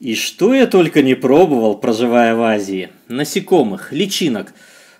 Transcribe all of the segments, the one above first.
И что я только не пробовал, проживая в Азии. Насекомых, личинок,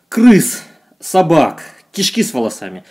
крыс, собак, кишки с волосами,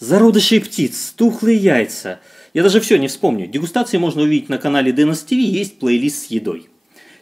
зародышей птиц, тухлые яйца. Я даже все не вспомню. Дегустации можно увидеть на канале Дэнас ТВ, есть плейлист с едой.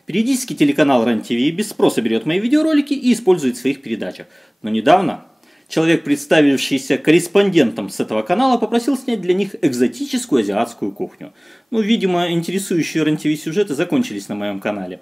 Периодически телеканал РЕН-ТВ без спроса берет мои видеоролики и использует в своих передачах. Но недавно человек, представившийся корреспондентом с этого канала, попросил снять для них экзотическую азиатскую кухню. Ну, видимо, интересующие РЕН-ТВ сюжеты закончились на моем канале.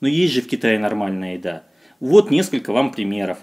Но есть же в Китае нормальная еда. Вот несколько вам примеров.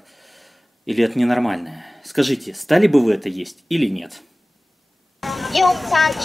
Или это ненормальное? Скажите, стали бы вы это есть или нет?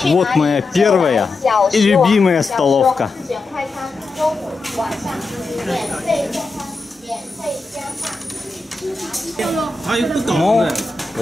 Вот моя первая и любимая столовка.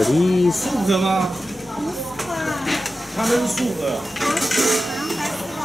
Рис.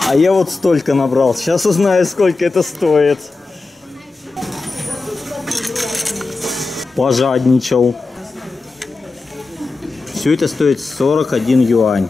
А я вот столько набрал. Сейчас узнаю, сколько это стоит. Пожадничал. Все это стоит 41 юань.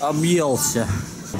Объелся.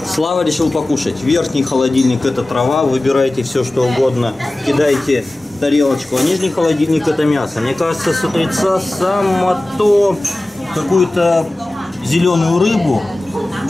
Слава решил покушать. Верхний холодильник это трава, выбирайте все что угодно, кидайте тарелочку. А нижний холодильник это мясо. Мне кажется, с утреца само то какую-то зеленую рыбу,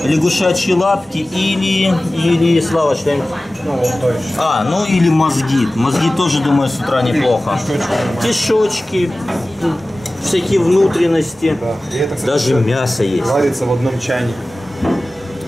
лягушачьи лапки или, или Слава что-нибудь. А, ну или мозги. Мозги тоже, думаю, с утра неплохо. Кишочки, всякие внутренности. И это, Даже мясо есть. Варится в одном чайнике.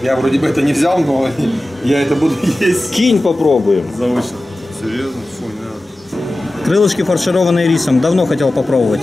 Я вроде бы это не взял, но я это буду есть. Кинь попробуем. Заочно. Серьезно? Фу, не надо. Крылышки фаршированные рисом. Давно хотел попробовать.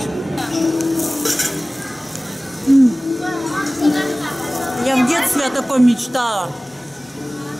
Я в детстве это помечтала.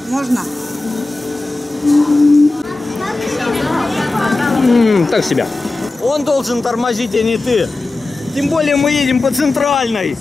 Можно? М, так себя. Он должен тормозить, а не ты. Тем более мы едем по центральной.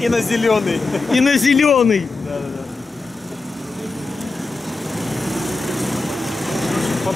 И на зеленый. И на зеленый.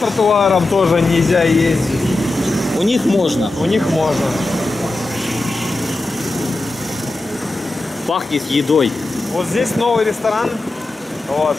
По тротуарам тоже нельзя ездить. У них можно. У них можно. Пахнет едой. Вот здесь новый ресторан. Вот.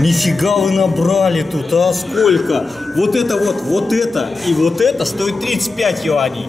Нифига вы набрали тут, а сколько? Вот это вот, вот это и вот это стоит 35 юаней.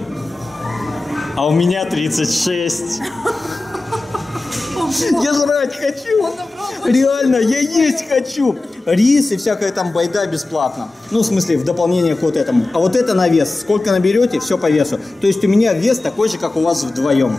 А у меня 36. Я жрать хочу. Реально, я есть хочу. Рис и всякая там байда бесплатно. Ну, в смысле, в дополнение к вот этому. А вот это на вес. Сколько наберете, все по весу. То есть у меня вес такой же, как у вас вдвоем.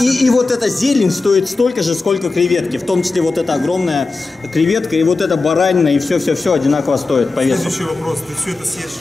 И, и вот эта зелень стоит столько же, сколько креветки. В том числе вот эта огромная креветка и вот эта баранина и все-все-все одинаково стоит по весу. Следующий вопрос. Ты все это съешь?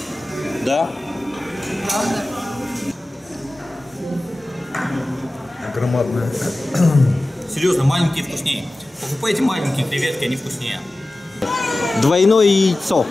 Да? Громадная. Серьезно, маленькие вкуснее. Покупайте маленькие креветки, они вкуснее. Двойное яйцо.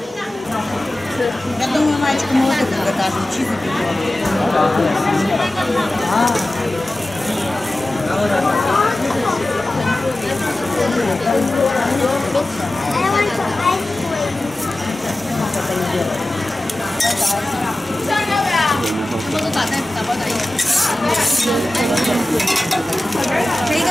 Я думаю, мальчику молоко приготовить. Чизы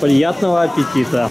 Приятного аппетита.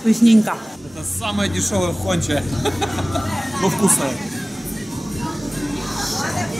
Вкусненько. Это самое дешевое хонча. Но вкусное.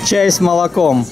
Чай с молоком.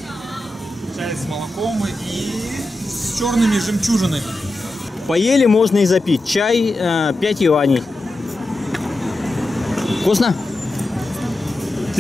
Чай с молоком и с черными жемчужинами. Поели, можно и запить. Чай э, 5 юаней. Вкусно?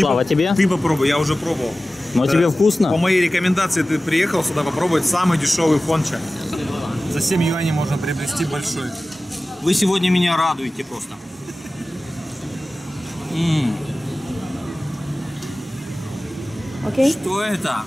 Слава, тебе? Ты попробуй, я уже пробовал. Ну, а тебе вкусно? По моей рекомендации ты приехал сюда попробовать самый дешевый хонча. За 7 юаней можно приобрести большой. Вы сегодня меня радуете просто. М, Окей? Что это?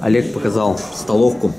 Олег показал столовку.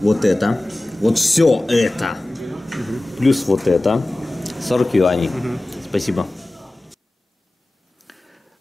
Вот это. Вот все это. Плюс вот это. 40 юаней. Спасибо.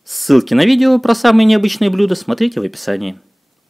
Ссылки на видео про самые необычные блюда смотрите в описании.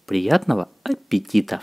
Приятного аппетита!